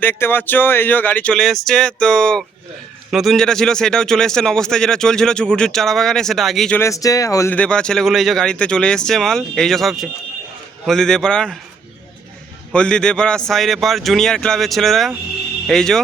দেখতে পাচ্ছ, এই যে গাড়ি চলে এসছে। তো নতুন যেটা ছিল সেটাও চলে এসছে। অবস্থায় যেটা চলছিল, চুকুরচুর চারা বাগানে সেটা আগেই চলে এসছে। হলদি দেপাড়া ছেলেগুলো এই যে গাড়িতে চলে এসছে মাল। এই যে সব ছে- হলদি দেপাড়ার হলদি দেপাড়া সাই রেপার জুনিয়র ক্লাবের ছেলেরা, এই যে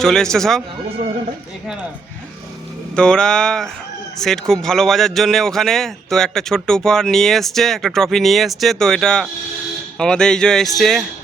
চলে এসছে সব। তো ওরা সেট খুব ভালো বাজার জন্যে ওখানে। তো একটা ছোট্ট উপহার নিয়ে এসছে, একটা ট্রফি নিয়ে এসছে। তো এটা আমাদের এই যে এসছে।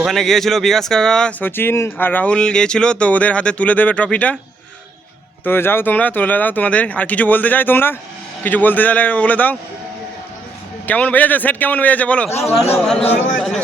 ওখানে গিয়েছিল বিকাশ কাকা সচিন আর রাহুল গিয়েছিল তো ওদের হাতে তুলে দেবে ট্রফিটা। তো যাও তোমরা তুলে দাও তোমাদের। আর কিছু বলতে চাই তোমরা? কিছু বলতে চাইলে বলে দাও। কেমন বেজেছে? সেট কেমন বেজেছে বলো?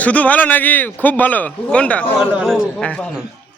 শুধু ভালো নাকি খুব ভালো? কোনটা? হ্যাঁ,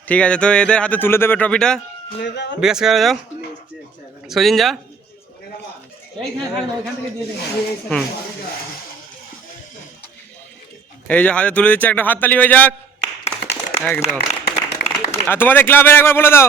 ঠিক আছে তো এদের হাতে তুলে দেবে ট্রফিটা। বিকাশ কাকা যাও। সচিন যা। হুম। এই যে হাতে তুলে দিচ্ছে, একটা হাততালি হয়ে যাক। একদম। আর তোমাদের ক্লাবের একবার বলে দাও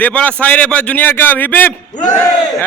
দেপাড়া সাইরে বা জুনিয়র ক্লাব হিপিপ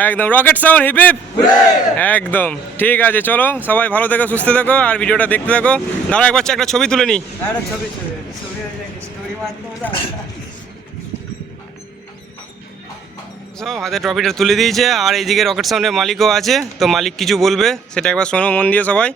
একদম। রকেট সাউন্ড হিপিপ একদম। ঠিক আছে, চলো, সবাই ভালো থেকো, সুস্থ থেকো, আর ভিডিওটা দেখতে থাকো। দাঁড়া একবার একটা ছবি তুলে নিই। সব হাতে ট্রফিটা তুলে দিয়েছে, আর এইদিকে রকেট সাউন্ডের মালিকও আছে, তো মালিক কিছু বলবে, সেটা একবার শোনো, মন দিয়ে সবাই।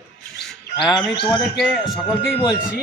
আমি তোমাদেরকে সকলকেই বলছি,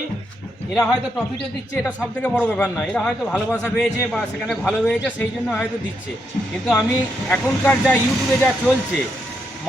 এরা হয়তো ট্রফিটা দিচ্ছে, এটা সব থেকে বড়ো ব্যাপার না। এরা হয়তো ভালোবাসা পেয়েছে বা সেখানে ভালো পেয়েছে সেই জন্য হয়তো দিচ্ছে। কিন্তু আমি এখনকার যা ইউটিউবে যা চলছে,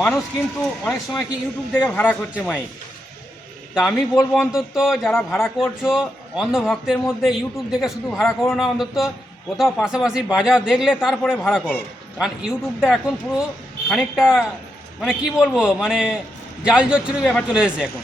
মানুষ কিন্তু অনেক সময় কি ইউটিউব থেকে ভাড়া করছে, মাইক। তা আমি বলব অন্তত, যারা ভাড়া করছ অন্ধ ভক্তের মধ্যে ইউটিউব দেখে শুধু ভাড়া করো না, অন্তত কোথাও পাশাপাশি বাজার দেখলে তারপরে ভাড়া করো। কারণ ইউটিউবটা এখন পুরো খানিকটা মানে কি বলব মানে জাল জচ্ছুরির ব্যাপার চলে এসেছে এখন।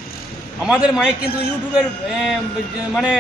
আমাদের মাইক কিন্তু ইউটিউবের মানে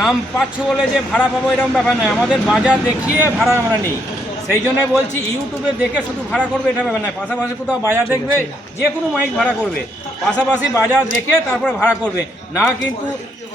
নাম পাচ্ছ বলে যে ভাড়া পাবো এরকম ব্যাপার নয়। আমাদের বাজার দেখিয়ে ভাড়া আমরা নিই। সেই জন্য বলছি ইউটিউবে দেখে শুধু ভাড়া করবে এটা ব্যাপার নয়। পাশাপাশি কোথাও বাজার দেখবে যে কোনো মাইক ভাড়া করবে। পাশাপাশি বাজার দেখে তারপরে ভাড়া করবে। না কিন্তু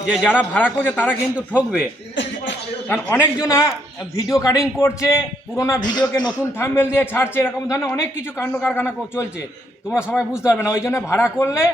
যে যারা ভাড়া করছে তারা কিন্তু ঠকবে। কারণ অনেকজনা ভিডিও কাটিং করছে পুরোনো ভিডিওকে নতুন থাম্বেল দিয়ে ছাড়ছে এরকম ধরনের অনেক কিছু কাণ্ড কারখানা চলছে। তোমরা সবাই বুঝতে পারবে না ওই জন্য ভাড়া করলে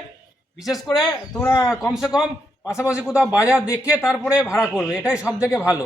বিশেষ করে তোমরা কমসে কম পাশাপাশি কোথাও বাজার দেখে তারপরে ভাড়া করবে এটাই সব থেকে ভালো।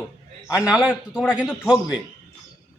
আর নাহলে তোমরা কিন্তু ঠকবে।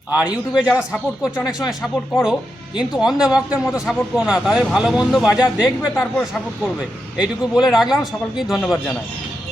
আর ইউটিউবে যারা সাপোর্ট করছে অনেক সময় সাপোর্ট করো কিন্তু অন্ধ ভক্তের মতো সাপোর্ট করো না। তাদের ভালো মন্দ বাজার দেখবে তারপরে সাপোর্ট করবে। এইটুকু বলে রাখলাম সকলকেই ধন্যবাদ জানাই।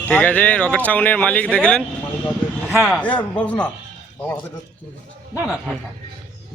ঠিক আছে রকেট সাউন্ডের মালিক দেখলেন? হ্যাঁ। না।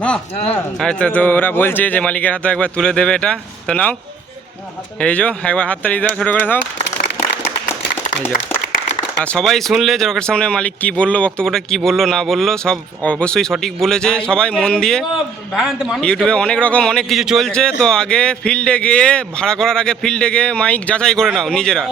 না আচ্ছা তো ওরা বলছে যে মালিকের হাতে একবার তুলে দেবে এটা। তো নাও। এই যো একবার হাততালি দাও ছোটো করে দাও। এই যো। আর সবাই শুনলে যে রকেট সাউন্ডের মালিক কি বলল বক্তব্যটা কি বলল না বলল সব অবশ্যই সঠিক বলেছে। সবাই মন দিয়ে ইউটিউবে অনেক রকম অনেক কিছু চলছে তো আগে ফিল্ডে গিয়ে ভাড়া করার আগে ফিল্ডে গিয়ে মাইক যাচাই করে নাও নিজেরা।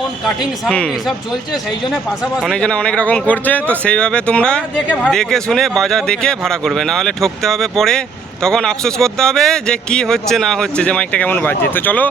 অনেকজনে অনেক রকম করছে তো সেইভাবে তোমরা দেখে। শুনে বাজার দেখে ভাড়া করবে না হলে ঠকতে হবে পরে। তখন আফসোস করতে হবে যে কি হচ্ছে, না হচ্ছে, যে মাইকটা কেমন বাজছে। তো চলো,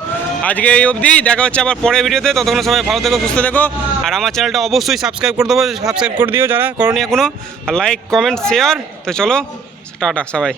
আজকে এই অবধি, দেখা হচ্ছে আবার পরের ভিডিওতে। ততক্ষণ সবাই ভালো থেকো, সুস্থ থেকো। আর আমার চ্যানেলটা অবশ্যই সাবস্ক্রাইব করে দেবো সাবস্ক্রাইব করে দিও যারা এখনও। আর লাইক কমেন্ট শেয়ার তো চলো, টাটা সবাই।